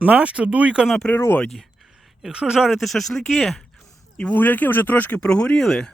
нащо дуйка на природі? Якщо жарити шашлики і вугляки вже трошки прогоріли,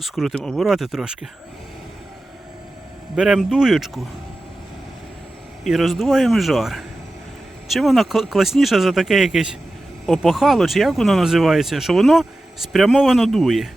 скрутимо обороти трошки. Беремо дуючку і роздуваємо жар. Чим вона кл- класніша за таке якесь опахало, чи як воно називається, що воно спрямовано дує.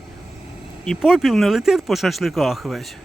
І попіл не летить по шашликах весь.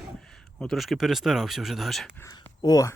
О, трошки перестарався вже навіть. О.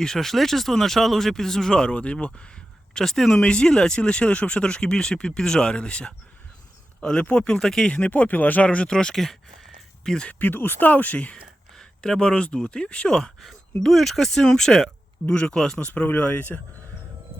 І шашличество почало вже піджаруватись, бо частину ми з'їли, а ці лишили, щоб ще трошки більше піджарилися. Але попіл такий не попіл, а жар вже трошки під, підуставший. Треба роздути. І все. Дуєчка з цим взагалі дуже класно справляється.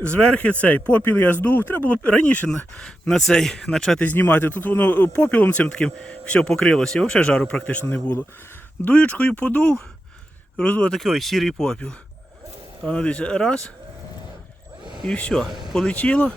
Зверхи цей попіл я здув. Треба було раніше на цей почати знімати. Тут воно попілом цим таким все покрилося, і взагалі жару практично не було. Дуєчкою подув, роздув такий ой, сірий попіл. Ну дивіться, раз. І все. Полетіло.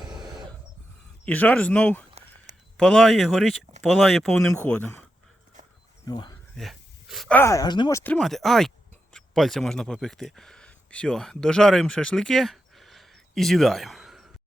І жар знов палає, горить, палає повним ходом. О, є. Ай, аж не можеш тримати. Ай! Пальця можна попекти. Все, дожаруємо шашлики і з'їдаємо.